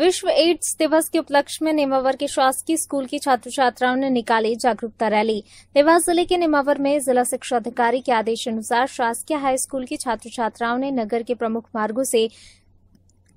विश्व एड्स दिवस के उपलक्ष्य में नेमावर के शासकीय स्कूल की छात्र छात्राओं ने निकाली जागरूकता रैली। देवास ज़िले के नेमावर में जिला शिक्षा अधिकारी के आदेश अनुसार शासकीय हाई स्कूल की छात्र छात्राओं ने नगर के प्रमुख मार्गों से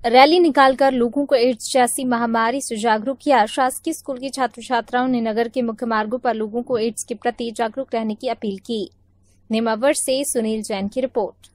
रैली निकालकर लोगों को एड्स जैसी महामारी से जागरूक किया। शासकीय स्कूल की छात्र छात्राओं ने नगर के मुख्य मार्गों पर लोगों को एड्स के प्रति जागरूक रहने की अपील की। नेमावर से सुनील जैन की रिपोर्ट।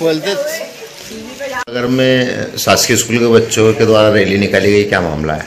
बोलते अगर में शासकीय स्कूल के बच्चों के द्वारा रैली निकाली गई क्या मामला है?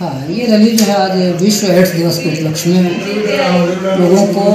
हाँ ये रैली जो है आज विश्व एड्स दिवस के उपलक्ष्य में लोगों को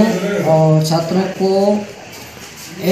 और छात्रों को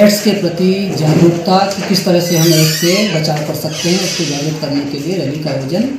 एड्स के प्रति जागरूकता कि किस तरह से हम एड्स से बचाव कर सकते हैं उसको जागरूक करने के लिए रैली का आयोजन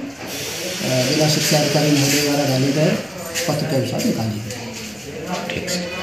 जिला शिक्षा अधिकारी महोदय द्वारा डाले गए पत्र के अनुसार निकाली गई। ठीक है